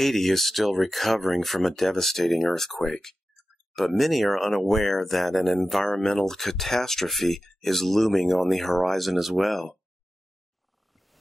Haiti is still recovering from a devastating earthquake, but many are unaware that an environmental catastrophe is looming on the horizon as well.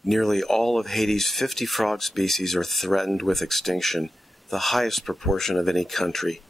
Nearly all of Haiti's 50 frog species are threatened with extinction, the highest proportion of any country.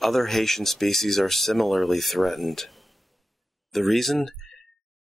Other Haitian species are similarly threatened. The reason?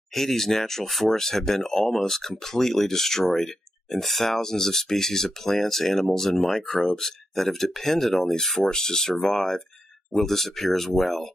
Haiti's natural forests have been almost completely destroyed, and thousands of species of plants, animals, and microbes that have depended on these forests to survive will disappear as well.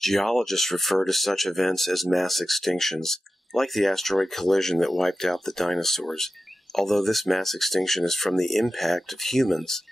Geologists refer to such events as mass extinctions, like the asteroid collision that wiped out the dinosaurs, although this mass extinction is from the impact of humans.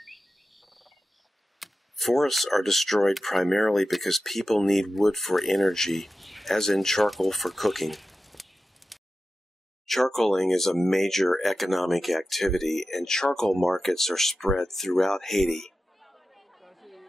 Forests are destroyed primarily because people need wood for energy, as in charcoal for cooking. Charcoaling is a major economic activity, and charcoal markets are spread throughout Haiti.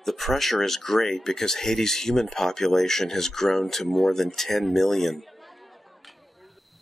The pressure is great because Haiti's human population has grown to more than 10 million.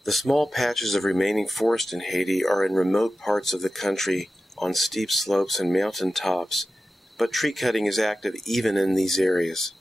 The small patches of remaining forest in Haiti are in remote parts of the country on steep slopes and mountain tops, but tree cutting is active even in these areas.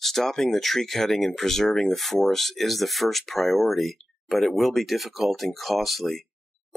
Stopping the tree cutting and preserving the forests is the first priority, but it will be difficult and costly.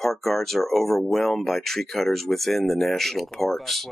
Park guards are overwhelmed by tree cutters within the national parks.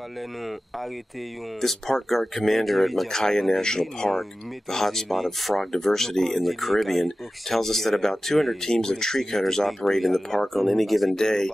This park guard commander at Macaya National Park, the hotspot of frog diversity in the Caribbean, tells us that about 200 teams of tree cutters operate in the park on any given day,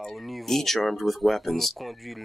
each armed with weapons.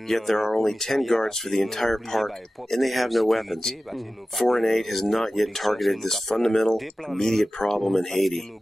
Yet there are only 10 guards for the entire park, and they have no weapons. Foreign aid has not yet targeted this fundamental, immediate problem in Haiti.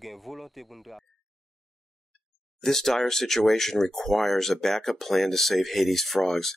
This dire situation requires a backup plan to save Haiti's frogs.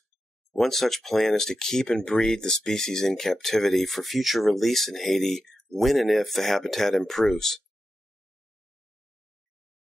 One such plan is to keep and breed the species in captivity for future release in Haiti when and if the habitat improves.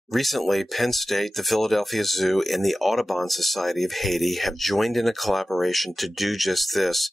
Recently, Penn State, the Philadelphia Zoo, and the Audubon Society of Haiti have joined in a collaboration to do just this.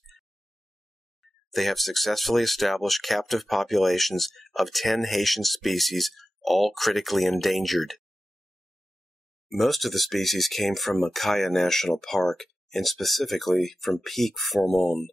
They have successfully established captive populations of 10 Haitian species, all critically endangered. Most of the species came from Macaya National Park, and specifically from Peak Formon.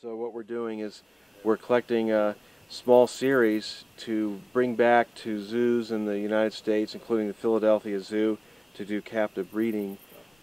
So what we're doing is we're collecting a small series to bring back to zoos in the United States, including the Philadelphia Zoo, to do captive breeding,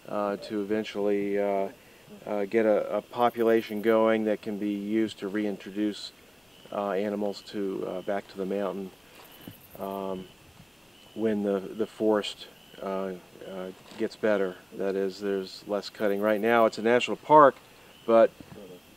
uh, to eventually uh, uh, get a, a, population going that can be used to reintroduce uh, animals to uh, back to the mountain. Um, when the, the forest uh, uh, gets better. That is, there's less cutting. Right now it's a national park, but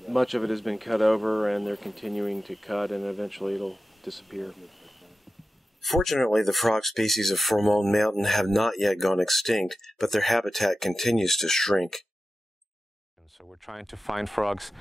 much of it has been cut over and they're continuing to cut and eventually it'll disappear. Fortunately, the frog species of Formon Mountain have not yet gone extinct, but their habitat continues to shrink. So we're trying to find frogs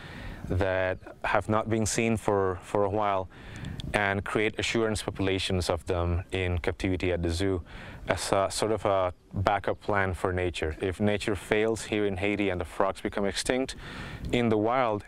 that have not been seen for, for a while and create assurance populations of them in captivity at the zoo as a sort of a backup plan for nature. If nature fails here in Haiti and the frogs become extinct, in the wild,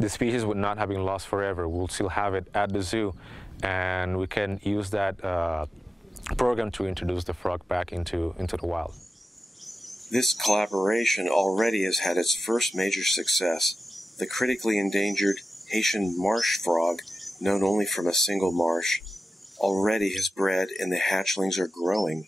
the species would not have been lost forever. We'll still have it at the zoo, and we can use that uh, program to introduce the frog back into, into the wild. This collaboration already has had its first major success. The critically endangered Haitian marsh frog known only from a single marsh, already has bred and the hatchlings are growing.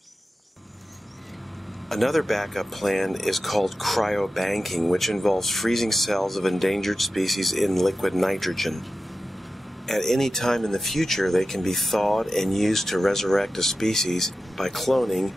Another backup plan is called cryobanking, which involves freezing cells of endangered species in liquid nitrogen. At any time in the future, they can be thawed and used to resurrect a species by cloning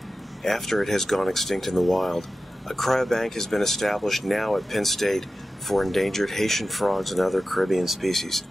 after it has gone extinct in the wild. A cryobank has been established now at Penn State for endangered Haitian frogs and other Caribbean species.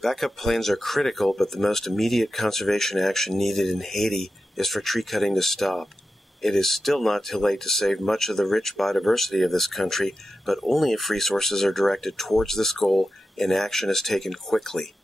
Backup plans are critical, but the most immediate conservation action needed in Haiti is for tree cutting to stop. It is still not too late to save much of the rich biodiversity of this country, but only if resources are directed towards this goal and action is taken quickly.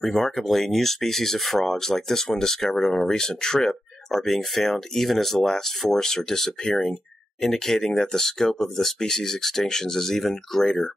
Remarkably, new species of frogs, like this one discovered on a recent trip, are being found even as the last forests are disappearing, indicating that the scope of the species extinctions is even greater.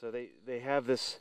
So they, they have this,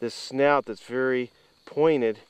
this snout that's very pointed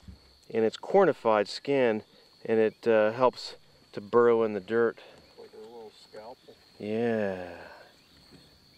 in its cornified skin and it uh, helps to burrow in the dirt. Like a little scalpel. Yeah.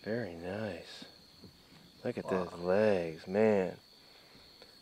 Very nice. Look at those legs, man.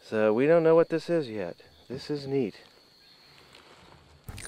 So we don't know what this is yet. This is neat.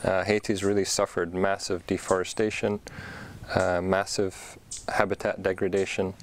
Uh, Haiti's really suffered massive deforestation, uh, massive habitat degradation,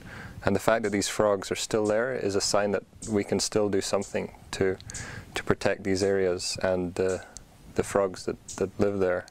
and the fact that these frogs are still there is a sign that we can still do something to to protect these areas and uh, the frogs that, that live there.